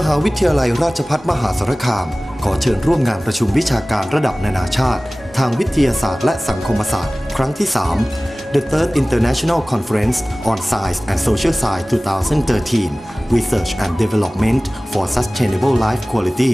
มหาวิทยาลัยราชภัฏมหาสารคาม ขอเชิญร่วมงานประชุมวิชาการระดับนานาชาติ ทางวิทยาศาสตร์และสังคมศาสตร์ ครั้งที่ 3 The Third International Conference on Science and Social Science 2013 Research and Development for Sustainable Life Quality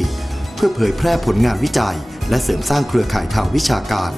เพื่อเผยแพร่ผลงานวิจัย และเสริมสร้างเครือข่ายทางวิชาการ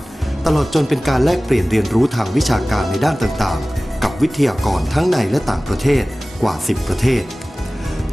ตลอดจนเป็นการแลกเปลี่ยนเรียนรู้ทางวิชาการในด้านต่างๆ กับวิทยากรทั้งในและต่างประเทศกว่า 10 ประเทศ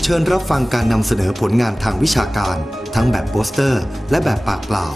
เชิญรับฟังการนำเสนอผลงานทางวิชาการ ทั้งแบบโปสเตอร์ และแบบปากเปล่า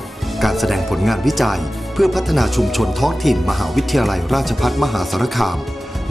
การแสดงผลงานวิจัย เพื่อพัฒนาชุมชนท้องถิ่นมหาวิทยาลัยราชภัฏมหาสารคาม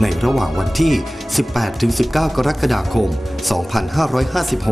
ในระหว่างวันที่ 18-19 กรกฎาคม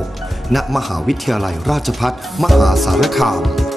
2556 ณ มหาวิทยาลัยราชภัฏมหาสารคาม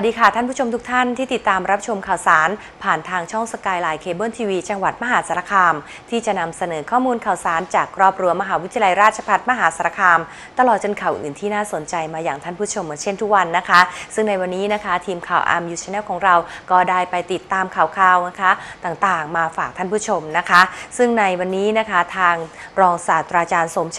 วัสดีค่ะ ท่านผู้ชมทุกท่านที่ติดตามรับชมข่าวสาร ผ่านทางช่องสกายไลน์เคเบิลทีวีจังหวัดมหาสารคาม ที่จะนำเสนอข้อมูลข่าวสารจากรอบรั้วมหาวิทยาลัยราชภัฏมหาสารคาม ตลอดจนข่าวอื่นที่น่าสนใจมาอย่างท่านผู้ชมเหมือนเช่นทุกวันนะคะ ซึ่งในวันนี้นะคะ ทีมข่าวอาร์มยูชแนลของเราก็ได้ไปติดตามข่าวคราวนะคะ ต่างๆ มาฝากท่านผู้ชมนะคะ ซึ่งในวันนี้นะคะทางรองศาสตราจารย์สมช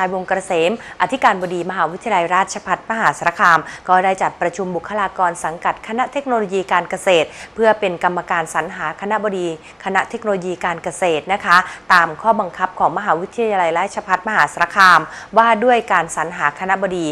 ายวงศ์เกษมอธิการบดีมหาวิทยาลัยราชภัฏมหาสารคาม ก็ได้จัดประชุมบุคลากรสังกัดคณะเทคโนโลยีการเกษตร เพื่อเป็นกรรมการสรรหาคณะบดี คณะเทคโนโลยีการเกษตรนะคะ ตามข้อบังคับของมหาวิทยาลัยราชภัฏมหาสารคาม ว่าด้วยการสรรหาคณะบดี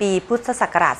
ปีพุทธศักราช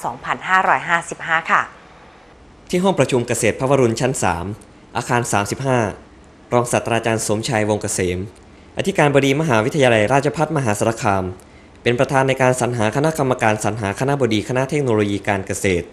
2555 ค่ะ ที่ห้องประชุมเกษตรพระวรุณชั้น 3 อาคาร 35 รองศาสตราจารย์สมชัยวงเกษม อธิการบดีมหาวิทยาลัยราชภัฏมหาสารคาม เป็นประธานในการสรรหาคณะกรรมการสรรหาคณะบดีคณะเทคโนโลยีการเกษตร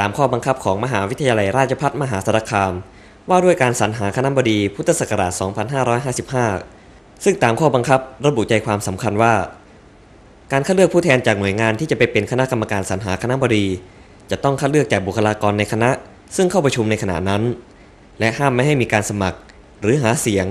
ตามข้อบังคับของมหาวิทยาลัยราชภัฏมหาสารคาม ว่าด้วยการสรรหาคณะบดีพุทธศักราช 2555 ซึ่งตามข้อบังคับระบุใจความสำคัญว่า การคัดเลือกผู้แทนจากหน่วยงานที่จะไปเป็นคณะกรรมการสรรหาคณะบดี จะต้องคัดเลือกจากบุคลากรในคณะ ซึ่งเข้าประชุมในขณะนั้น และห้ามไม่ให้มีการสมัคร หรือหาเสียง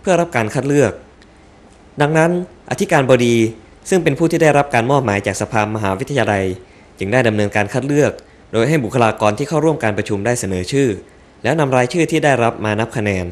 เพื่อรับการคัดเลือก ดังนั้น อธิการบดีซึ่งเป็นผู้ที่ได้รับการมอบหมายจากสภามหาวิทยาลัย จึงได้ดำเนินการคัดเลือก โดยให้บุคลากรที่เข้าร่วมการประชุมได้เสนอชื่อ แล้วนำรายชื่อที่ได้รับมานับคะแนน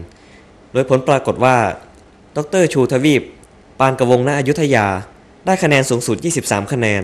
โดยผลปรากฏว่า ดรชูทวีป ปานกระวงณอยุธยา ได้คะแนนสูงสุด 23 คะแนน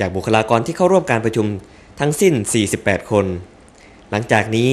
จากบุคลากรที่เข้าร่วมการประชุมทั้งสิ้น 48 คน หลังจากนี้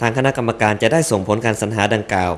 ทางคณะกรรมการจะได้ส่งผลการสรรหาดังกล่าว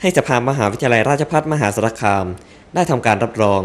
ให้สภามหาวิทยาลัยราชภัฏมหาสารคาม ได้ทำการรับรอง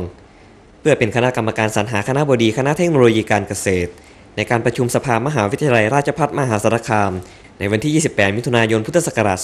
เพื่อเป็นคณะกรรมการสรรหาคณะบดีคณะเทคโนโลยีการเกษตร ในการประชุมสภามหาวิทยาลัยราชภัฏมหาสารคาม ในวันที่ 28 มิถุนายน พุทธศักราช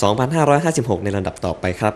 2556 ในลำดับต่อไปครับ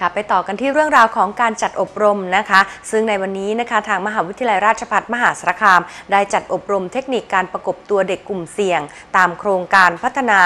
ค่ะไปต่อกันที่เรื่องราวของการจัดอบรมนะคะ ซึ่งในวันนี้นะคะทางมหาวิทยาลัยราชภัฏมหาสารคาม ได้จัดอบรมเทคนิคการประกบตัวเด็กกลุ่มเสี่ยง ตามโครงการพัฒนา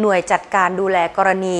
หน่วยจัดการดูแลกรณี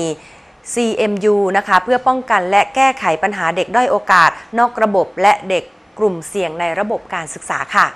CMU นะคะเพื่อป้องกันและแก้ไขปัญหาเด็กด้อยโอกาส นอกระบบและเด็กกลุ่มเสี่ยงในระบบการศึกษาค่ะ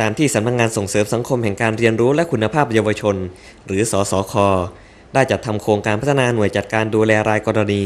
ตามที่สำนักงงานส่งเสริมสังคมแห่งการเรียนรู้และคุณภาพเยาวชน หรือสสคได้จัดทำโครงการพัฒนาหน่วยจัดการดูแลรายกรณี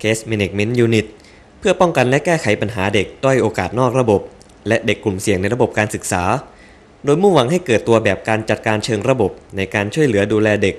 Case Management Unit เพื่อป้องกันและแก้ไขปัญหาเด็กด้อยโอกาสนอกระบบ และเด็กกลุ่มเสี่ยงในระบบการศึกษา โดยมุ่งหวังให้เกิดตัวแบบการจัดการเชิงระบบ ในการช่วยเหลือดูแลเด็ก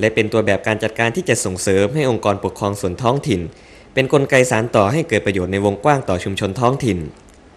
และเป็นตัวแบบการจัดการที่จะส่งเสริมให้องค์กรปกครองส่วนท้องถิ่น เป็นนกลไกสารต่อให้เกิดประโยชน์ในวงกว้างต่อชุมชนท้องถิ่น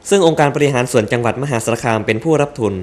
ซึ่งองค์การบริหารส่วนจังหวัดมหาสารคามเป็นผู้รับทุน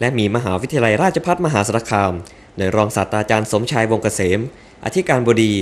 และมีมหาวิทยาลัยราชภัฏมหาสารคาม โดยรองศาสตราจารย์สมชายวงเกษม อธิการบดี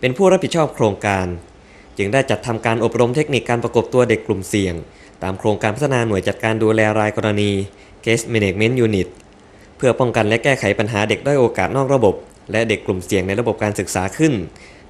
เป็นผู้รับผิดชอบโครงการ จึงได้จัดทำการอบรมเทคนิคการประกบตัวเด็กกลุ่มเสี่ยง ตามโครงการพัฒนาหน่วยจัดการดูแลรายกรณี Case Management Unit เพื่อป้องกันและแก้ไขปัญหาเด็กด้อยโอกาสนอกระบบ และเด็กกลุ่มเสี่ยงในระบบการศึกษาขึ้น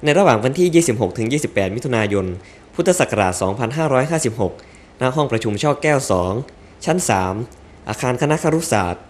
ในระหว่างวันที่ 26-28 มิถุนายน พุทธศักราช 2556 ณห้องประชุมช่อแก้ว 2 ชั้น 3 อาคารคณะครุศาสตร์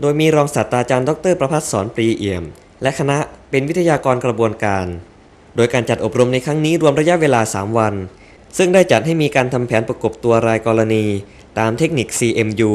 โดยมีรองศาสตราจารย์ดรประพัฒสอนปรีเอี่ยม และคณะเป็นวิทยากรกระบวนการ โดยการจัดอบรมในครั้งนี้รวมระยะเวลา 3 วัน ซึ่งได้จัดให้มีการทำแผนประกบตัวรายกรณี ตามเทคนิค CMU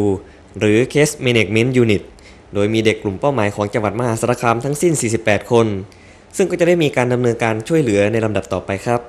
หรือ Case Management Unit โดยมีเด็กกลุ่มเป้าหมายของจังหวัดมหาสารคามทั้งสิ้น 48 คน ซึ่งก็จะได้มีการดำเนินการช่วยเหลือในลำดับต่อไปครับ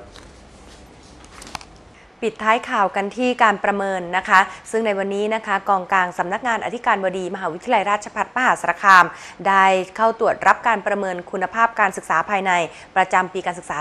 ปิดท้ายข่าวกันที่การประเมินนะคะ ซึ่งในวันนี้นะคะ กองกลางสำนักงานอธิการบดี มหาวิทยาลัยราชภัฏมหาสารคาม ได้เข้าตรวจรับการประเมินคุณภาพการศึกษาภายใน ประจำปีการศึกษา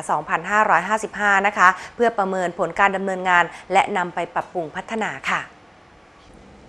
2555 นะคะ เพื่อประเมินผลการดำเนินงาน และนำไปปรับปรุงพัฒนาค่ะ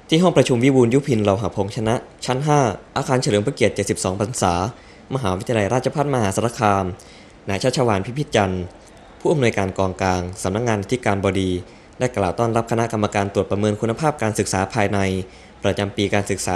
ที่ห้องประชุมวิบูลยุพินเราหะพงชนะ ชั้น 5 อาคารเฉลิมพระเกียรติ 72 พรรษา มหาวิทยาลัยราชภัฏมหาสารคาม นายชัชวานพิพิธจันทร์ ผู้อำนวยการกองกลางสำนักงานที่การบดี ได้กล่าวต้อนรับคณะกรรมการตรวจประเมินคุณภาพการศึกษาภายใน ประจำปีการศึกษา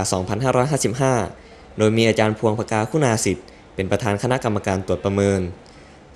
2555 โดยมีอาจารย์พวงพกาคุณาสิทธิ์เป็นประธานคณะกรรมการตรวจประเมิน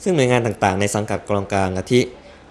ซึ่งหน่วยงานต่างๆ ในสังกัดกองกลางอาทิ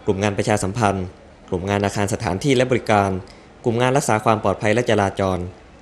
กลุ่มงานประชาสัมพันธ์ กลุ่มงานอาคารสถานที่และบริการ กลุ่มงานรักษาความปลอดภัยและจราจร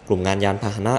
กลุ่มงานยานพาหนะ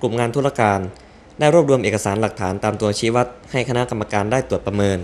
กลุ่มงานธุรการ ได้รวบรวมเอกสารหลักฐานตามตัวชี้วัดให้คณะกรรมการได้ตรวจประเมิน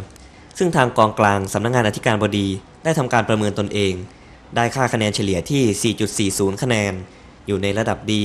ซึ่งทางกองกลางสำนักงานอธิการบดีได้ทำการประเมินตนเอง ได้ค่าคะแนนเฉลี่ยที่ 4.40 คะแนน อยู่ในระดับดี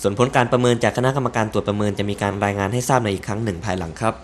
ส่วนผลการประเมินจากคณะกรรมการตรวจประเมินจะมีการรายงานให้ทราบในอีกครั้งหนึ่งภายหลังครับ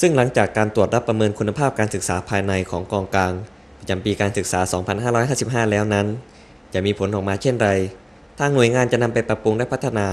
ซึ่งหลังจากการตรวจรับประเมินคุณภาพการศึกษาภายในของกองกลางประจำปีการศึกษา 2555 แล้วนั้น จะมีผลออกมาเช่นไร ทางหน่วยงานจะนำไปปรับปรุงและพัฒนา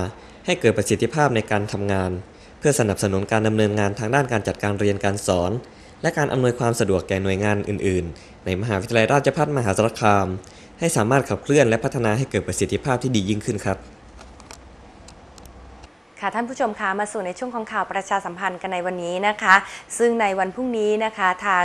ให้เกิดประสิทธิภาพในการทำงาน เพื่อสนับสนุนการดำเนินงานทางด้านการจัดการเรียนการสอน และการอำนวยความสะดวกแก่หน่วยงานอื่น ๆ ในมหาวิทยาลัยราชภัฏมหาสารคาม ให้สามารถขับเคลื่อนและพัฒนาให้เกิดประสิทธิภาพที่ดียิ่งขึ้นครับค่ะท่านผู้ชมคะมาสู่ในช่วงของข่าวประชาสัมพันธ์กันในวันนี้นะคะ ซึ่งในวันพรุ่งนี้นะคะทาง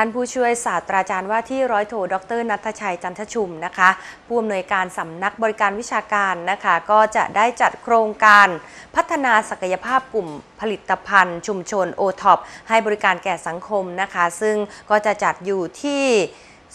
ท่านผู้ช่วยศาสตราจารย์ว่าที่ร้อยโทดรนัทชัยจันทชุมนะคะผู้อำนวยการสำนักบริการวิชาการนะคะก็จะได้จัดโครงการพัฒนาศักยภาพกลุ่มผลิตภัณฑ์ ชุมชนโอท็อปให้บริการแก่สังคมนะคะ ซึ่งก็จะจัดอยู่ที่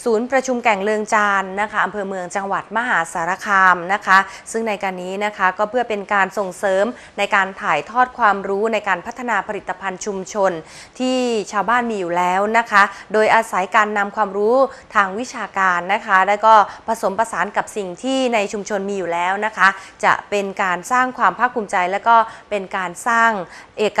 ศูนย์ประชุมแก่งเลืองจานนะคะอำเภอเมืองจังหวัดมหาสารคามนะคะ ซึ่งในการนี้นะคะก็เพื่อเป็นการส่งเสริมในการถ่ายทอดความรู้ในการพัฒนาผลิตภัณฑ์ชุมชน ที่ชาวบ้านมีอยู่แล้วนะคะ โดยอาศัยการนำความรู้ทางวิชาการนะคะ แล้วก็ผสมประสานกับสิ่งที่ในชุมชนมีอยู่แล้วนะคะ จะเป็นการสร้างความภาคภูมิใจ และก็เป็นการสร้างเอก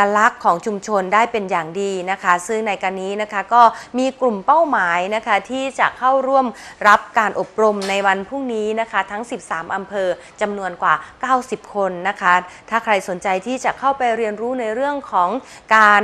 ลักษณ์ของชุมชนได้เป็นอย่างดีนะคะ ซึ่งในการนี้นะคะก็มีกลุ่มเป้าหมายนะคะที่จะะเข้าร่วมรับการอบรมในวันพรุ่งนี้นะคะ ทั้ง 13 อำเภอจำนวนกว่า 90 คนนะคะ ถ้าใครสนใจที่จะเข้าไปเรียนรู้ในเรื่องของการ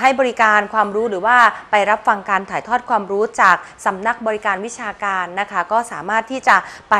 ให้บริการความรู้หรือว่าไปรับฟังการถ่ายทอดความรู้จากสำนักบริการวิชาการนะคะ ก็สามารถที่จะไป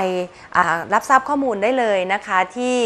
รับทราบข้อมูลได้เลยนะคะที่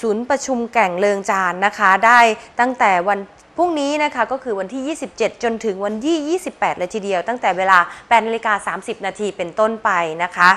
ศูนย์ประชุมแก่งเลิงจานนะคะ ได้ตั้งแต่วัน พรุ่งนี้นะคะก็คือวันที่ 27 จนถึงวันที่ 28 เลยทีเดียว ตั้งแต่เวลา8นาฬิกา30 นาทีเป็นต้นไปนะคะ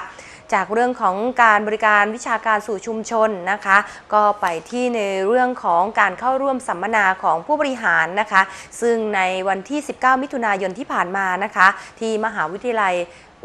จากเรื่องของการบริการวิชาการสู่ชุมชนนะคะ ก็ไปที่ในเรื่องของการเข้าร่วมสัมมนาของผู้บริหารนะคะ ซึ่งในวันที่ 19 มิถุนายนที่ผ่านมานะคะ ที่มหาวิทยาลัย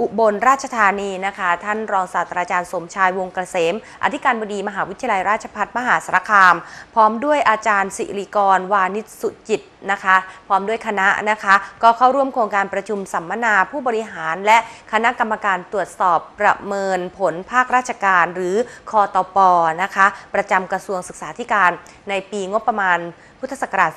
อุบลราชธานีนะคะ ท่านรองศาสตราจารย์สมชายวงศ์เกษม อธิการบดีมหาวิทยาลัยราชภัฏมหาสารคาม พร้อมด้วยอาจารย์สิริกร วานิสุจิตนะคะ พร้อมด้วยคณะนะคะ ก็เข้าร่วมโครงการประชุมสัมมนาผู้บริหาร และคณะกรรมการตรวจสอบประเมินผลภาคราชการ หรือคอตปอนะคะ ประจำกระทรวงศึกษาธิการในปีงบประมาณพุทธศักราช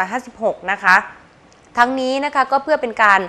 2556 นะคะ ทั้งนี้นะคะก็เพื่อเป็นการ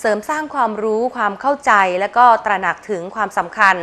เสริมสร้างความรู้ความเข้าใจ และก็ตระหนักถึงความสำคัญ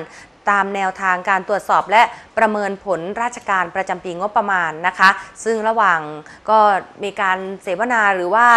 ตามแนวทางการตรวจสอบและประเมินผลราชการประจำปีงบประมาณนะคะ ซึ่งระหว่างก็มีการเสวนาหรือว่า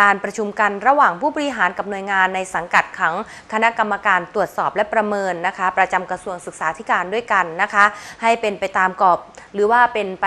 การประชุมกันระหว่างผู้บริหารกับหน่วยงานในสังกัดของคณะกรรมการตรวจสอบและประเมินนะคะ ประจำกระทรวงศึกษาธิการด้วยกันนะคะ ให้เป็นไปตามกรอบหรือว่าเป็นไป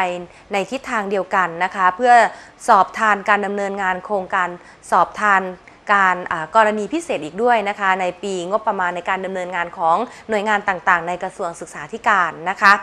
ในทิศทางเดียวกันนะคะ เพื่อสอบทานการดำเนินงานโครงการสอบทาน การกรณีพิเศษอีกด้วยนะคะ ในปีงบประมาณในการดำเนินงานของหน่วยงานต่างๆ ในกระทรวงศึกษาธิการนะคะ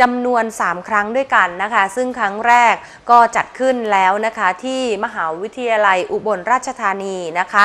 จำนวน 3 ครั้งด้วยกันนะคะ ซึ่งครั้งแรกก็จัดขึ้นแล้วนะคะที่มหาวิทยาลัยอุบลราชธานีนะคะ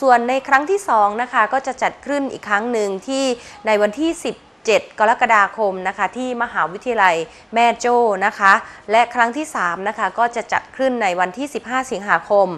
ส่วนในครั้งที่2นะคะก็จะจัดขึ้นอีกครั้งหนึ่งที่ในวันที่ 10 7 กรกฎาคมนะคะที่มหาวิทยาลัยแม่โจ้นะคะ และครั้งที่3นะคะก็จะจัดขึ้นในวันที่ 15 สิงหาคม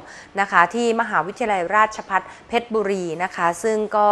นะคะที่มหาวิทยาลัยราชภัฏเพชรบุรีนะคะ ซึ่งก็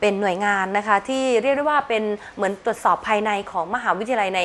เป็นหน่วยงานนะคะที่เรียกได้ว่าเป็นเหมือนตรวจสอบภายในของมหาวิทยาลัยใน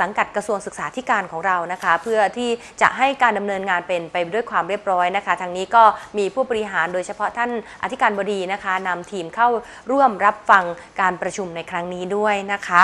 สังกัดกระทรวงศึกษาธิการของเรานะคะ เพื่อที่จะให้การดำเนินงานเป็นไปด้วยความเรียบร้อยนะคะทางนี้ก็มีผู้บริหารโดยเฉพาะท่านอธิการบดีนะคะนำทีมเข้าร่วมรับฟังการประชุมในครั้งนี้ด้วยนะคะ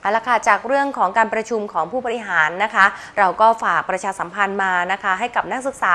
เอาละค่ะจากเรื่องของการประชุมของผู้บริหารนะคะ เราก็ฝากประชาสัมพันธ์มานะคะ ให้กับนักศึกษา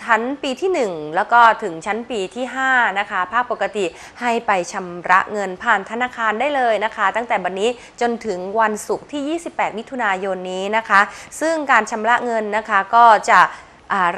ชั้นปีที่ 1 แล้วก็ถึงชั้นปีที่ 5 นะคะ ภาคปกติให้ไปชำระเงินผ่านธนาคารได้เลยนะคะ ตั้งแต่บันนี้จนถึงวันศุกร์ที่ 28 มิถุนายนนี้นะคะ ซึ่งการชำระเงินนะคะก็จะ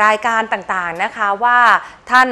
รายการต่างๆนะคะว่าท่าน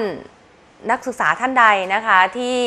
นักศึกษาท่านใดนะคะที่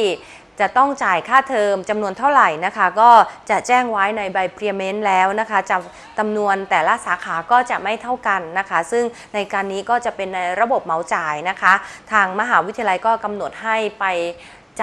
จะต้องจ่ายค่าเทอมจำนวนเท่าไหร่นะคะ ก็จะแจ้งไว้ในใบเ r รียเมนต์แล้วนะคะจำจำนวนแต่ละสาขาก็จะไม่เท่ากันนะคะ ซึ่งในการนี้ก็จะเป็นในระบบเหมาจ่ายนะคะ ทางมหาวิทยาลัยก็กำหนดให้ไป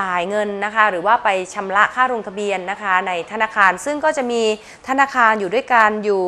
จ่ายเงินนะคะ หรือว่าไปชำระค่าลงทะเบียนนะคะ ในธนาคารซึ่งก็จะมีธนาคารอยู่ด้วยกันอยู่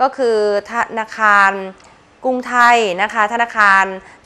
ก็คือธนาคารกรุงไทยนะคะ ธนาคาร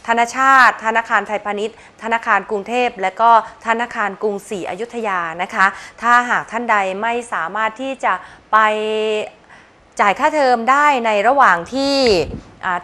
ธนาชาติ ธนาคารไทยพาณิชย์ ธนาคารกรุงเทพ และก็ธนาคารกรุงศรีอยุธยานะคะ ถ้าหากท่านใดไม่สามารถที่จะไปจ่ายค่าเทอมได้ในระหว่างที่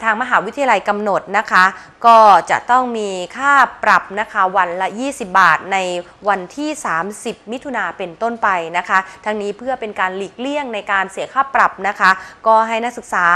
ทางมหาวิทยาลัยกำหนดนะคะ ก็จะต้องมีค่าปรับนะคะวันละ 20 บาทในวันที่ 30 มิถุนาเป็นต้นไปนะคะ ทั้งนี้เพื่อเป็นการหลีกเลี่ยงในการเสียค่าปรับนะคะ ก็ให้นักศึกษา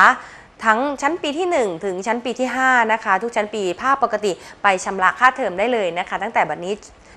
ทั้งชั้นปีที่ 1 ถึงชั้นปีที่ 5 นะคะ ทุกชั้นปีภาคปกติไปชำระค่าเทอมได้เลยนะคะ ตั้งแต่บัดนี้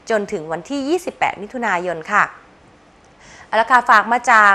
จนถึงวันที่ 28 มิถุนายนค่ะเอาละค่ะฝากมาจาก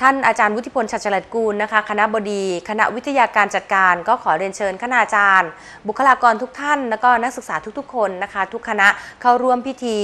ท่านอาจารย์วุฒิพลชัดเฉลิมกูลนะคะ คณะบดีคณะวิทยาการจัดการ ก็ขอเรียนเชิญคณาจารย์ บุคลากรทุกท่าน แล้วก็นักศึกษาทุกๆ คนนะคะ ทุกคณะเข้าร่วมพิธี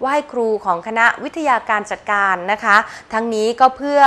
ไหว้ครูของคณะวิทยาการจัดการนะคะ ทั้งนี้ก็เพื่อ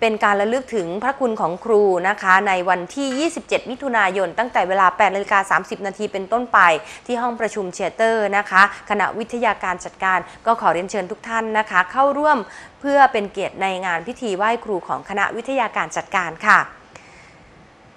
เป็นการระลึกถึงพระคุณของครูนะคะ ในวันที่ 27 มิถุนายน ตั้งแต่เวลา8นาฬิกา30 นาทีเป็นต้นไป ที่ห้องประชุมเชเตอร์นะคะ คณะวิทยาการจัดการก็ขอเรียนเชิญทุกท่านนะคะ เข้าร่วมเพื่อเป็นเกียรติในงานพิธีไหว้ครูของคณะวิทยาการจัดการค่ะ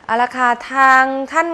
อาละค่ะทางท่าน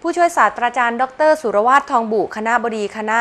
ผู้ช่วยศาสตราจารย์ ดร สุรวาททองบุคณะบดีคณะ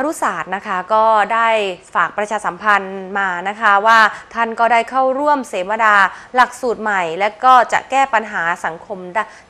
ครุศาสตร์นะคะก็ได้ฝากประชาสัมพันธ์มานะคะว่าท่านก็ได้เข้าร่วมเสวนาหลักสูตรใหม่ และก็จะแก้ปัญหาสังคม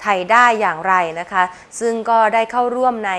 ไทยได้อย่างไรนะคะ ซึ่งก็ได้เข้าร่วมใน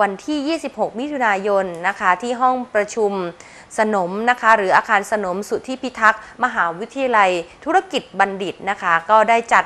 วันที่ 26 มิถุนายนนะคะที่ห้องประชุมสนมนะคะหรืออาคารสนมสุทธิพิทักษ์ มหาวิทยาลัยธุรกิจบัณฑิตนะคะ ก็ได้จัด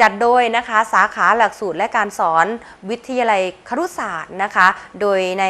จัดโดยนะคะสาขาหลักสูตรและการสอนวิทยาลัยครุศาสตร์นะคะ โดยใน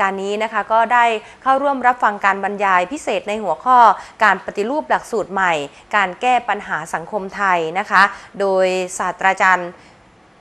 การนี้นะคะก็ได้เข้าร่วมรับฟังการบรรยายพิเศษในหัวข้อการปฏิรูปหลักสูตรใหม่ การแก้ปัญหาสังคมไทยนะคะ โดยศาสตราจารย์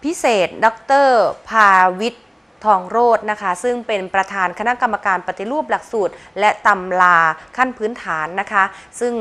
พิเศษ ดร ภาวิทย์ ทองโรจนะคะ ซึ่งเป็นประธานคณะกรรมการปฏิรูปหลักสูตร และตำราขั้นพื้นฐานนะคะ ซึ่ง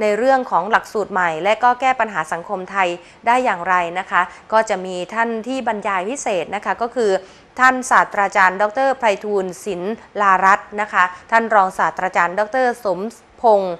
ในเรื่องของหลักสูตรใหม่ และก็แก้ปัญหาสังคมไทยได้อย่างไรนะคะ ก็จะมีท่านที่บรรยายพิเศษนะคะก็คือท่านศาสตราจารย์ ดรไพฑูรย์ศิลลารัตน์นะคะ ท่านรองศาสตราจารย์ ดร สมพงศ์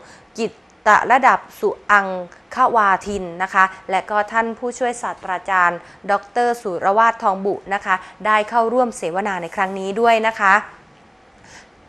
ตะระดับสุอังขวาทินนะคะ และก็ท่านผู้ช่วยศาสตราจารย์ ดร สุรวาททองบุนะคะ ได้เข้าร่วมเสวนาในครั้งนี้ด้วยนะคะ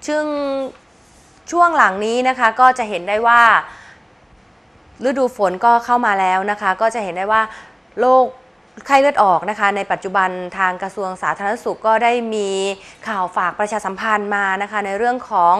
ซึ่งช่วงหลังนี้นะคะก็จะเห็นได้ว่า ฤดูฝนก็เข้ามาแล้วนะคะ ก็จะเห็นได้ว่าโรค ไข้เลือดออกนะคะ ในปัจจุบันทางกระทรวงสาธารณสุขก็ได้มีข่าวฝากประชาสัมพันธ์มานะคะ ในเรื่องของ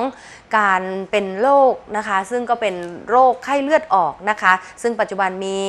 การเป็นโรคนะคะ ซึ่งก็เป็นโรคไข้เลือดออกนะคะ ซึ่งปัจจุบันมี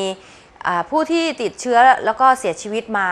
ผู้ที่ติดเชื้อแล้วก็เสียชีวิตมา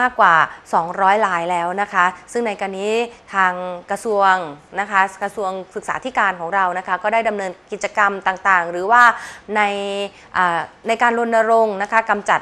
มากกว่า 200รายแล้วนะคะ ซึ่งในการนี้ทางกระทรวงนะคะ กระทรวงศึกษาธิการของเรานะคะ ก็ได้ดำเนินกิจกรรมต่างๆ หรือว่าในในการรณรงค์นะคะกำจัด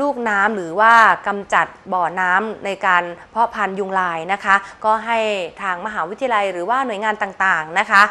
ลูกน้ำหรือว่ากำจัดบ่อน้ำในการเพาะพันธุ์ยุงลายนะคะ ก็ให้ทางมหาวิทยาลัยหรือว่าหน่วยงานต่างๆนะคะ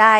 ได้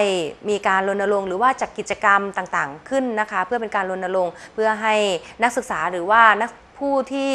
มีการรณรงค์หรือว่าจัดกิจกรรมต่างๆขึ้นนะคะ เพื่อเป็นการรณรงค์เพื่อให้นักศึกษาหรือว่านักผู้ที่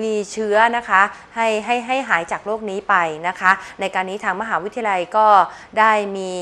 มีเชื้อนะคะให้ให้ให้หายจากโรคนี้ไปนะคะ ในการนี้ทางมหาวิทยาลัยก็ได้มี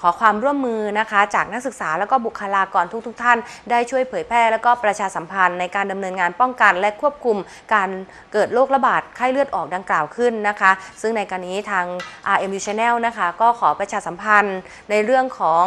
ขอความร่วมมือนะคะ จากนักศึกษาแล้วก็บุคลากรทุกๆทท่าน ได้ช่วยเผยแพร่แล้วก็ประชาสัมพันธ์ในการดำเนินงานป้องกัน และควบคุมการเกิดโรคระบาดไข้เลือดออกดังกล่าวขึ้นนะคะ ซึ่งในการนี้ทาง RMU Channel นะคะก็ขอประชาสัมพันธ์ในเรื่องของ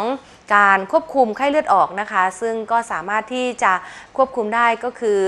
การควบคุมไข้เลือดออกนะคะ ซึ่งก็สามารถที่จะควบคุมได้ก็คือ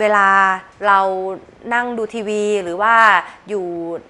เวลาเรานั่งดูทีวี หรือว่าอยู่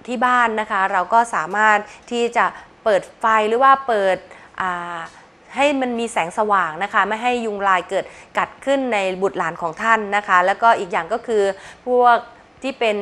ที่บ้านนะคะ เราก็สามารถที่จะเปิดไฟหรือว่าเปิดให้มันมีแสงสว่างนะคะ ไม่ให้ยุงลายเกิดกัดขึ้นในบุตรหลานของท่านนะคะ แล้วก็อีกอย่างก็คือพวกที่เป็น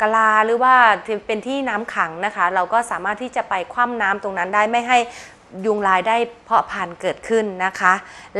กะลาหรือว่าเป็นที่น้ำขังนะคะ เราก็สามารถที่จะไปคว่ำน้ำตรงนั้นได้ไม่ให้ ยุงลายได้เพาะพันธุ์เกิดขึ้นนะคะ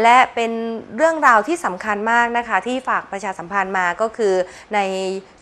และเป็นเรื่องราวที่สำคัญมากนะคะ ที่ฝากประชาสัมพันธ์มาก็คือใน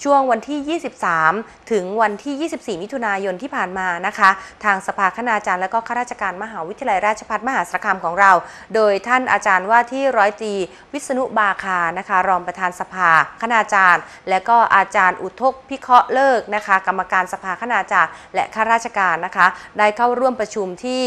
ช่วงวันที่ 23 ถึงวันที่ 24 มิถุนายนที่ผ่านมานะคะ ทางสภาคณาจารย์และก็ข้าราชการมหาวิทยาลัยราชภัฏมหาสารคามของเรา โดยท่านอาจารย์ว่าที่ร้อยตรีวิษณุบาคานะคะ รองประธานสภาคณาจารย์ และก็อาจารย์อุทกพิเคราะห์เลิกนะคะ กรรมการสภาคณาจารย์ และข้าราชการนะคะ ได้เข้าร่วมประชุมที่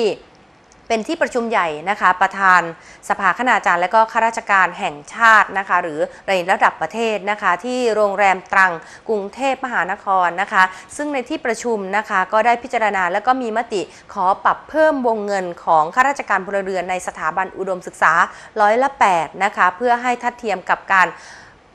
เป็นที่ประชุมใหญ่นะคะ ประธานสภาคณาจารย์และก็ข้าราชการแห่งชาตินะคะ หรือในระดับประเทศนะคะ ที่โรงแรมตรังกรุงเทพมหานครนะคะ ซึ่งในที่ประชุมนะคะก็ได้พิจารณาและก็มีมติขอปรับเพิ่มวงเงินของข้าราชการพลเรือนในสถาบันอุดมศึกษาร้อยละ8นะคะเพื่อให้ทัดเทียมกับการ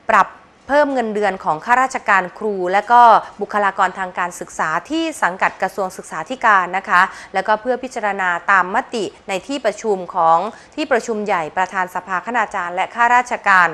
ปรับ เพิ่มเงินเดือนของข้าราชการครู และก็บุคลากรทางการศึกษาที่สังกัดกระทรวงศึกษาธิการนะคะ แล้วก็เพื่อพิจารณาตามมติในที่ประชุมของที่ประชุมใหญ่ประธานสภาคณาจารย์ และข้าราชการ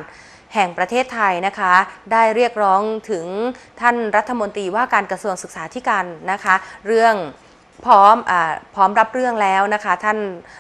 แห่งประเทศไทยนะคะ ได้เรียกร้องถึงท่านรัฐมนตรีว่าการกระทรวงศึกษาธิการนะคะ เรื่อง พร้อมอพร้อมรับเรื่องแล้วนะคะ ท่าน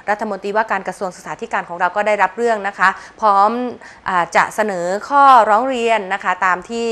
รัฐมนตรีว่าการกระทรวงศึกษาธิการของเราก็ได้รับเรื่องนะคะ พร้อมอจะเสนอข้อร้องเรียนนะคะ ตามที่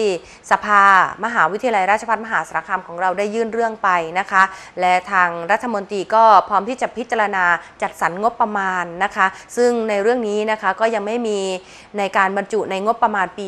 สภามหาวิทยาลัยราชภัฏมหาสารคามของเราได้ยื่นเรื่องไปนะคะ และทางรัฐมนตรีก็พร้อมที่จะพิจารณาจัดสรรงบประมาณนะคะ ซึ่งในเรื่องนี้นะคะก็ยังไม่มีในการบรรจุในงบประมาณปี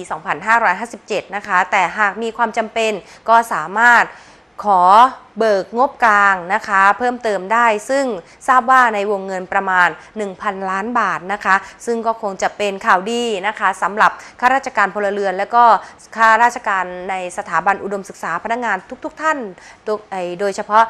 2557 นะคะ แต่หากมีความจำเป็นก็สามารถ ขอเบิกงบกลางนะคะ เพิ่มเติมได้ซึ่งทราบว่าในวงเงินประมาณ 1,000 ล้านบาทนะคะ ซึ่งก็คงจะเป็นข่าวดีนะคะสำหรับข้าราชการพลเรือน และก็ข้าราชการในสถาบันอุดมศึกษาพนักงานทุก ๆ ท่าน โดยเฉพาะ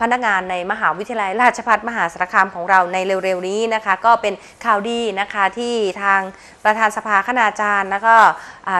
พนักงานในมหาวิทยาลัยราชภัฏมหาสารคามของเราในเร็วๆนี้นะคะ ก็เป็นข่าวดีนะคะที่ทางประธานสภาคณาจารย์ แล้วก็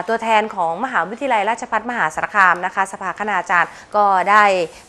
ตัวแทนของมหาวิทยาลัยราชภัฏมหาสารคามนะคะ สภาคณาจารย์ก็ได้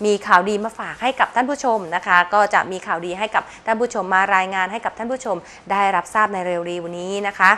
มีข่าวดีมาฝากให้กับท่านผู้ชมนะคะ ก็จะมีข่าวดีให้กับท่านผู้ชมมารายงานให้กับท่านผู้ชมได้รับทราบในเร็วๆนี้นะคะ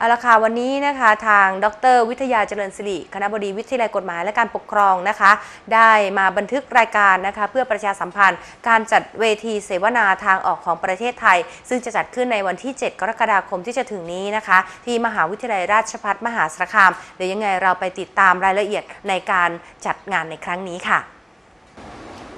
เอาละค่ะวันนี้นะคะทางดร วิทยาเจริญศิริคณะบดีวิทยาลัยกฎหมายและการปกครองนะคะ ได้มาบันทึกรายการนะคะ เพื่อประชาสัมพันธ์ การจัดเวทีเสวนาทางออกของประเทศไทย ซึ่งจะจัดขึ้นในวันที่ 7 กรกฎาคมที่จะถึงนี้นะคะ ที่มหาวิทยาลัยราชภัฏมหาสารคามเดี๋ยวยังไงเราไปติดตามรายละเอียดในการจัดงานในครั้งนี้ค่ะ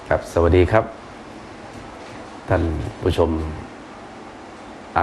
ครับสวัสดีครับ ท่านผู้ชม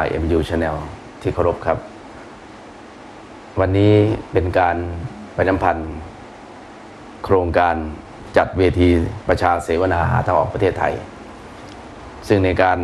IMU Channel ที่เคารพครับ วันนี้เป็นการประจำพันธ์โครงการจัดเวทีประชาเสวนาหาทางออกประเทศไทย ซึ่งในการ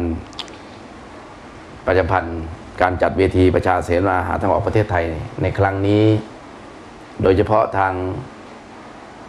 ประจำพันธ์การจัดเวทีประชาเสวนาหาทางออกประเทศไทย ในครั้งนี้ โดยเฉพาะทาง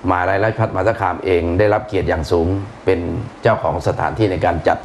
มหาลัยราชภัฏมหาสารคามเองได้รับเกียรติอย่างสูงเป็นเจ้าของสถานที่ในการจัด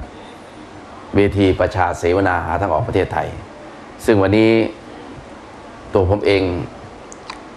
เวทีประชาเสวนาหาทางออกประเทศไทย ซึ่งวันนี้ ตัวผมเอง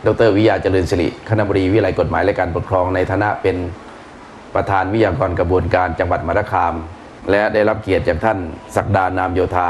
ดรวิยาเจริญสิริคณบดีวิไลกฎหมายและการปกครองในฐานะเป็นประธานวิทยากรกระบวนการจังหวัดมหาสารคาม และได้รับเกียรติจากท่านศักดานามโยธา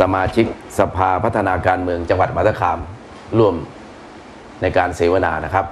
สมาชิกสภาพัฒนาการเมืองจังหวัดมหาสารคาม ร่วมในการเสวนานะครับ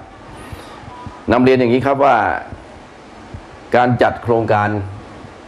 นำเรียนอย่างนี้ครับว่า การจัดโครงการ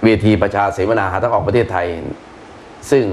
เวทีประชาเสวนาหาทางออกประเทศไทย ซึ่ง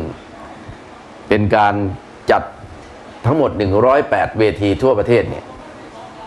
เป็นการจัด ทั้งหมด 108 เวทีทั่วประเทศเนี่ย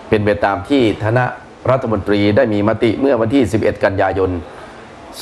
เป็นไปตามที่คณะรัฐมนตรีได้มีมติเมื่อวันที่ 11 กันยายน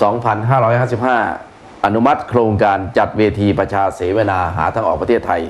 2555 อนุมัติโครงการจัดเวทีประชาเสวนาหาทางออกประเทศไทย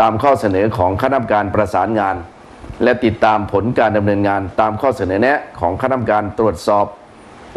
ตามข้อเสนอของคณะกรรมการประสานงาน และติดตามผลการดำเนินงานตามข้อเสนอแนะของคณะกรรมการตรวจสอบ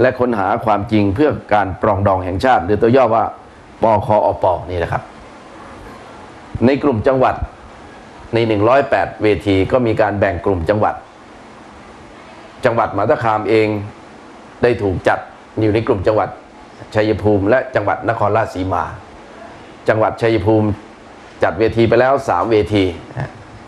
และค้นหาความจริงเพื่อการปรองดองแห่งชาติ หรือตัวย่อว่าปคอปนี่นะครับ ในกลุ่มจังหวัด ใน 108 เวทีก็มีการแบ่งกลุ่มจังหวัด จังหวัดมหาสารคามเองได้ถูกจัดอยู่ในกลุ่มจังหวัดชัยภูมิ และจังหวัดนครราชสีมา จังหวัดชัยภูมิจัดเวทีไปแล้ว 3 เวที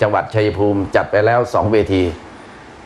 จังหวัดชัยภูมิจัดไปแล้ว 2 เวที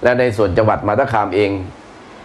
และในส่วนจังหวัดมหาสารคามเอง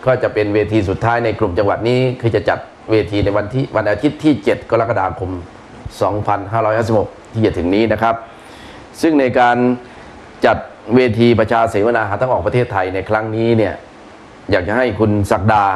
ก็จะเป็นเวทีสุดท้ายในกลุ่มจังหวัดนี้คือจะจัดเวทีในวันที่วันอาทิตย์ที่ 7 กรกฎาคม 2556 ที่จะถึงนี้นะครับ ซึ่งในการจัดเวทีประชาเสวนาหาทางออกประเทศไทยในครั้งนี้เนี่ยอยากจะให้คุณศักดา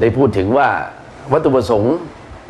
ได้พูดถึงว่าวัตถุประสงค์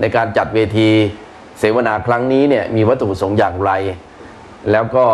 ในการจัดเวทีเสวนาครั้งนี้เนี่ยมีวัตถุประสงค์อย่างไร แล้วก็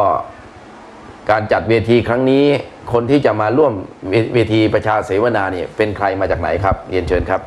การจัดเวทีครั้งนี้คนที่จะมาร่วมเวเวทีประชาเสวนาเนี่ยเป็นใครมาจากไหนครับเรียนเชิญครับ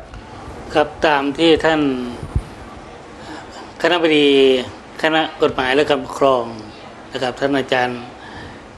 ครับตามที่ท่านคณะบดีคณะกฎหมายและการปกครอง นะครับท่านอาจารย์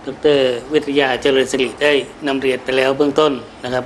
ดรวิทยาเจริญสิริได้นำเรียนไปแล้วเบื้องต้นนะครับ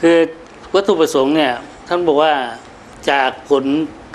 คือวัตถุประสงค์เนี่ยท่านบอกว่าจากผล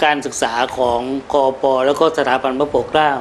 การศึกษาของกอปแล้วก็สถาบันพระปกเกล้า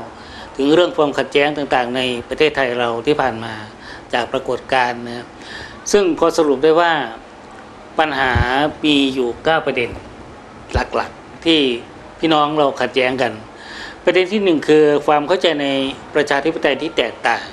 ถึงเรื่องความขัดแย้งต่างๆ ในประเทศไทยเราที่ผ่านมาจากปรากฏการณ์นะครับซึ่งพอสรุปได้ว่าปัญหามีอยู่ 9 ประเด็นหลักๆ ที่พี่น้องเราขัดแย้งกัน ประเด็นที่หนึ่งคือความเข้าใจในประชาธิปไตยที่แตกต่าง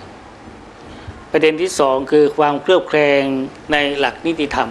ประเด็นที่สองคือความเคลือบแคลงในหลักนิติธรรม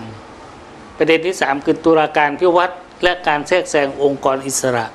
ประเด็นที่สามคือตุลาการพิวัตรและการแทรกแซงองค์กรอิสระ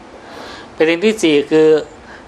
ประเด็นที่สี่คือ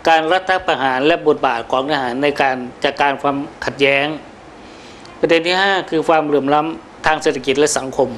การรัฐประหารและบทบาทของทหารในการจัดการความขัดแย้ง ประเด็นที่ 5 คือความเหลื่อมล้ำทางเศรษฐกิจและสังคม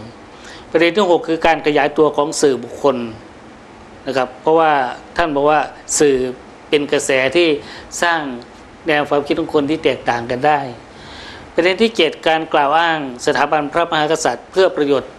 ประเด็นที่ 6 คือการขยายตัวของสื่อบุคคล นะครับ เพราะว่าท่านบอกว่าสื่อเป็นกระแสที่สร้างแนวความคิดของคนที่แตกต่างกันได้ ประเด็นที่ 7 การกล่าวอ้างสถาบันพระมหากษัตริย์ เพื่อประโยชน์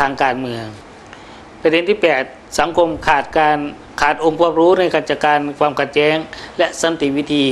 ทางการเมือง ประเด็นที่ 8 สังคมขาดการขาดองค์ความรู้ในการจัดการความขัดแย้ง และสันติวิธี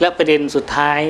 และประเด็นสุดท้าย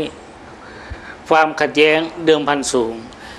ความขัดแย้งเดิมพันสูง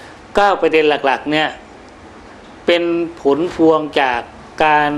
9 ประเด็นหลักๆเนี่ยเป็นผลพวงจากการ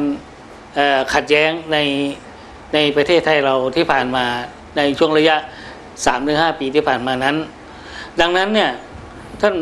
ขัดแย้งในในประเทศไทยเราที่ผ่านมาในช่วงระยะ3-5ปีที่ผ่านมานั้น ดังนั้นเนี่ยท่าน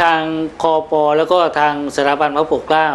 ทางคอปอแล้วก็ทางสถาบันพระปกเกล้า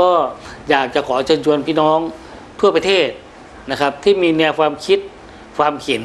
ก็อยากจะขอเชิญชวนพี่น้องทั่วประเทศนะครับ ที่มีแนวความคิดความเห็น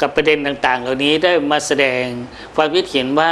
กับประเด็นต่างๆ เหล่านี้ได้มาแสดงความคิดเห็นว่า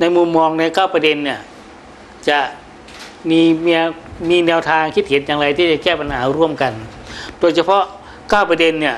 ในมุมมองในเก้าประเด็นเนี่ยจะมีมี มีแนวทางคิดเห็นอย่างไรที่จะแก้ปัญหาร่วมกัน โดยเฉพาะเก้าประเด็นเนี่ย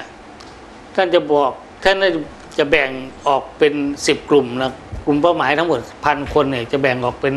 ท่านจะบอกท่านจะแบ่งออกเป็น 10 กลุ่มนะกลุ่มเป้าหมายทั้งหมดพันคนเนี่ยจะแบ่งออกเป็น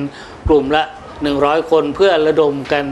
กลุ่มละ 100 คนเพื่อระดมกัน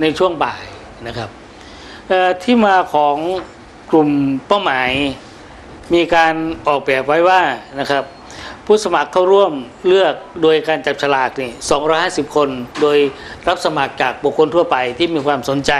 ในช่วงบ่ายนะครับที่มาของกลุ่มเป้าหมายมีการออกแบบไว้ว่านะครับ ผู้สมัครเข้าร่วมเลือกโดยการจับฉลากนี่250 คน โดยรับสมัครจากบุคคลทั่วไปที่มีความสนใจ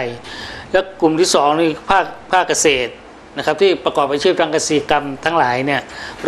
และกลุ่มที่สองนี่ภาคภาคเกษตรนะครับที่ประกอบอาชีพทางเกษตรกรรมทั้งหลายเนี่ย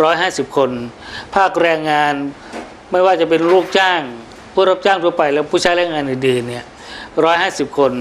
150 คน ภาคแรงงานไม่ว่าจะเป็นลูกจ้าง ผู้รับจ้างทั่วไป และผู้ใช้แรงงานอื่นๆเนี่ย150 คน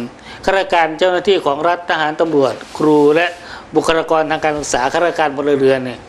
ข้าราชการเจ้าหน้าที่ของรัฐทหารตำรวจ ครูและบุคลากรทางการศึกษาข้าราชการพลเรือนเนี่ย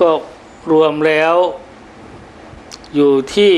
ก็ รวมแล้วอยู่ที่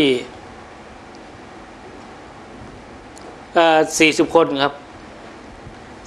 40 คนครับ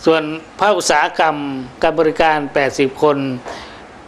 ส่วนภาคอุตสาหกรรมการบริการ 80 คน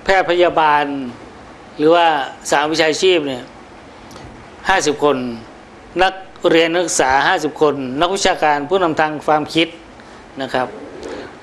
แพทย์พยาบาล หรือว่าสามวิชาชีพเนี่ย 50 คน นักเรียนนักศึกษา 50 คน นักวิชาการผู้นำทางความคิดนะครับ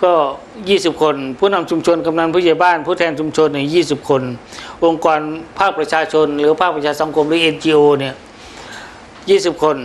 ก็ 20 คน ผู้นำชุมชนกำนันผู้ใหญ่บ้าน ผู้แทนชุมชนเนี่ย20 คน องค์กรภาคประชาชน หรือภาคประชาสังคมหรือ NGO เนี่ย20 คน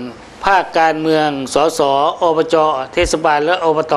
ภาคการเมืองสสอบจเทศบาลและอบต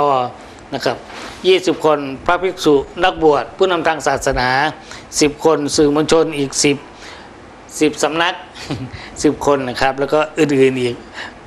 นะครับ20 คนพระภิกษุนักบวชผู้นำทางศาสนา 10 คนสื่อมวลชนอีก 10 10สำนัก 10 คนนะครับ แล้วก็อื่นๆอีก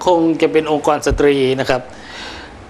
คงจะเป็นองค์กรสตรีนะครับ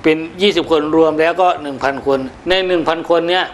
เป็น 20 คนรวมแล้วก็ 1,000 คน ใน 1,000 คนเนี่ย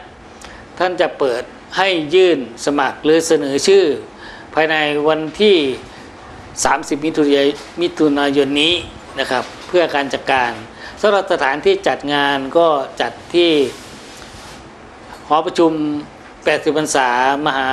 ท่านจะเปิด ให้ยื่นสมัครหรือเสนอชื่อ ภายในวันที่ 30 มิถุนายนมิถุนายนนี้นะครับ เพื่อการจัดการสำหรับสถานที่จัดงานก็จัดที่หอประชุม 80พรรษามหา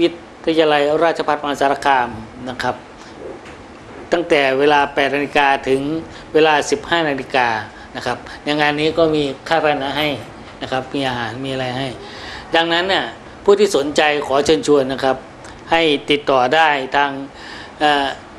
วิทยาลัยราชภัฏมหาสารคามนะครับ ตั้งแต่เวลา 8 นาฬิกาถึงเวลา 15 นาฬิกานะครับในงานนี้ก็มีค่าพนะให้นะครับ มีอาหารมีอะไรให้ ดังนั้นเนี่ย ผู้ที่สนใจขอเชิญชวนนะครับ ให้ติดต่อได้ทาง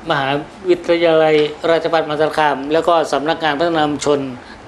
มหาวิทยาลัยราชภัฏมหาสารคาม แล้วก็สำนักงานพัฒนามชน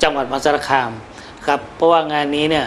จังหวัดมหาสารคามครับเพราะว่างานนี้เนี่ย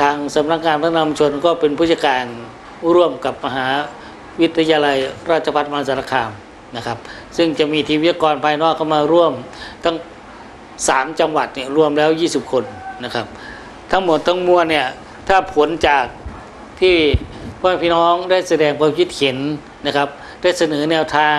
ทางสำนักงานพัฒนามชนก็เป็นผู้จัดการร่วมกับมหาวิทยาลัยราชภัฏมหาสารคามนะครับ ซึ่งจะมีทีมวิทยากรภายนอกเข้ามาร่วมตั้งสามจังหวัดเนี่ยรวมแล้ว 20 คนนะครับ ทั้งหมดทั้งมวลเนี่ยถ้าผลจาก ที่พ่อพี่น้องได้แสดงความคิดเห็นนะครับ ได้เสนอแนวทาง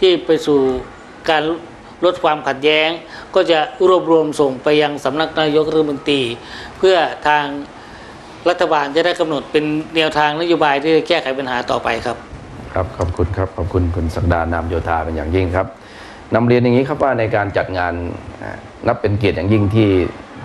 ที่ไปสู่การลดความขัดแย้ง ก็จะรวบรวมส่งไปยังสำนักนายกรัฐมนตรี เพื่อทางรัฐบาลจะได้กำหนดเป็นแนวทางนโยบายที่จะแก้ไขปัญหาต่อไปครับ ครับขอบคุณครับขอบคุณคุณศักดานามโยธาเป็นอย่างยิ่งครับนำเรียนอย่างนี้ครับว่าในการจัดงานนับเป็นเกียรติอย่างยิ่งที่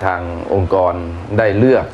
ทางองค์กรได้เลือก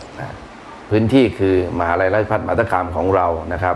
พื้นที่คือมหาลัยราชภัฏมหาสารคามของเรานะครับ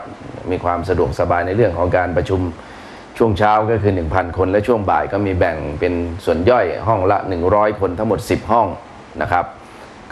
มีความสะดวกสบายในเรื่องของการประชุมช่วงเช้าก็คือ 1,000 คน และช่วงบ่ายก็มีแบ่งเป็นส่วนย่อยห้องละ 100 คนทั้งหมด 10 ห้องนะครับ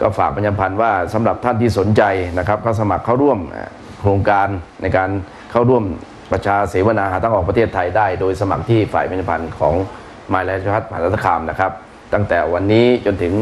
ก็ฝากประชาพันธ์ว่าสำหรับท่านที่สนใจนะครับก็สมัครเข้าร่วมโครงการในการเข้าร่วมประชาเสวนาหาทางออกประเทศไทยได้ โดยสมัครที่ฝ่ายประชาพันธ์ของมายราชพัฒมหาสารคามนะครับ ตั้งแต่วันนี้จนถึง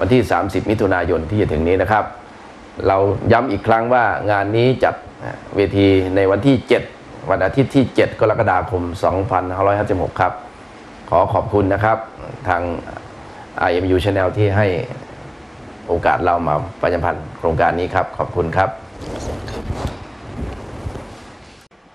วันที่ 30 มิถุนายนที่จะถึงนี้นะครับ เราย้ำอีกครั้งว่างานนี้จัดเวทีในวันที่ 7 วันอาทิตย์ที่ 7 กรกฎาคม 2556 ครับ ขอขอบคุณนะครับ ทาง IMU Channel ที่ให้โอกาสเรามาประชาสัมพันธ์โครงการนี้ครับ ขอบคุณครับ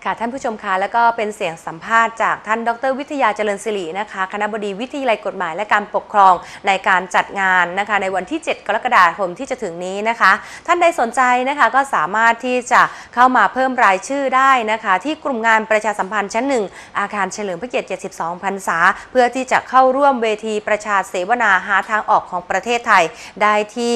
ค่ะท่านผู้ชมคะแล้วก็เป็นเสียงสัมภาษณ์จากท่านดร วิทยาเจริญศิรินะคะ คณะบดีวิทยาลัยกฎหมายและการปกครองในการจัดงานนะคะ ในวันที่ 7 กรกฎาคมที่จะถึงนี้นะคะ ท่านใดสนใจนะคะก็สามารถที่จะเข้ามาเพิ่มรายชื่อได้นะคะ ที่กลุ่มงานประชาสัมพันธ์ชั้นหนึ่งอาคารเฉลิมพระเกียรติ 72 พรรษา เพื่อที่จะเข้าร่วมเวทีประชาเสวนาหาทางออกของประเทศไทยได้ที่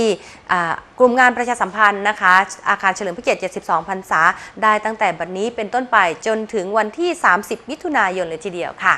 กลุ่มงานประชาสัมพันธ์นะคะ อาคารเฉลิมพระเกียรติ72พรรษา ได้ตั้งแต่บัดนนี้เป็นต้นไปจนถึงวันที่ 30 มิถุนายนเลยทีเดียวค่ะ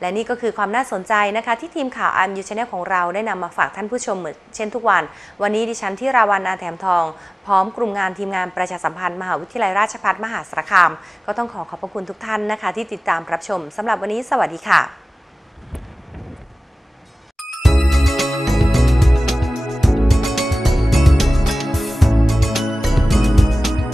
และนี่ก็คือความน่าสนใจนะคะ ที่ทีมข่าวอันยูชแนลของเราได้นำมาฝากท่านผู้ชมเหมือนเช่นทุกวัน วันนี้ดิฉันที่ราวันอาแถมทอง พร้อมกลุ่มงานทีมงานประชาสัมพันธ์มหาวิทยาลัยราชภัฏมหาสารคาม ก็ต้องขอขอบพระคุณทุกท่านนะคะ ที่ติดตามรับชมสำหรับวันนี้สวัสดีค่ะ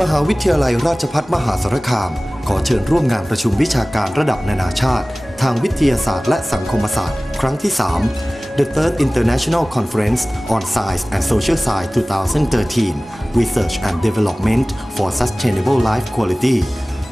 มหาวิทยาลัยราชภัฏมหาสารคาม ขอเชิญร่วมงานประชุมวิชาการระดับนานาชาติ ทางวิทยาศาสตร์และสังคมศาสตร์ ครั้งที่ 3 The Third International Conference on Science and Social Science 2013 Research and Development for Sustainable Life Quality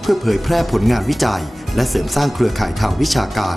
เพื่อเผยแพร่ผลงานวิจัย และเสริมสร้างเครือข่ายทางวิชาการ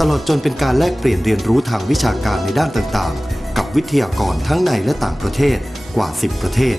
ตลอดจนเป็นการแลกเปลี่ยนเรียนรู้ทางวิชาการในด้านต่างๆ กับวิทยากรทั้งในและต่างประเทศกว่า 10 ประเทศ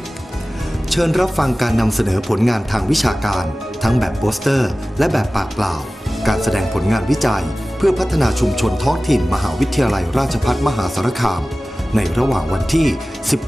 ชิญรับฟังการนำเสนอผลงานทางวิชาการ ทั้งแบบโปสเตอร์ และแบบปากเปล่า การแสดงผลงานวิจัย เพื่อพัฒนาชุมชนท้องถิ่นมหาวิทยาลัยราชภัฏมหาสารคาม ในระหว่างวันที่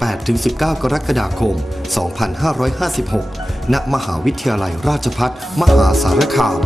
18-19 กรกฎาคม 2556 ณ มหาวิทยาลัยราชภัฏมหาสารคาม